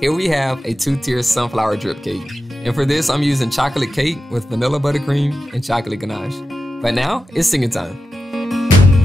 Here we have a two-tier sunflower drip cake. And for this, I'm using chocolate cake with vanilla buttercream and chocolate ganache. But now, it's singing time.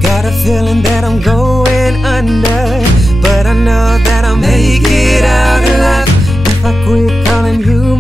Got a feeling that I'm going under, but I know that I'll make it out alive if I quit calling you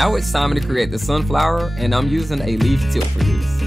now it's time to create the sunflower and I'm using a leaf tip for this.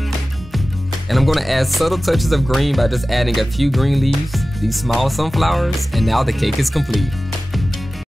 And I'm gonna add subtle touches of green by just adding a few green leaves, these small sunflowers, and now the cake is complete.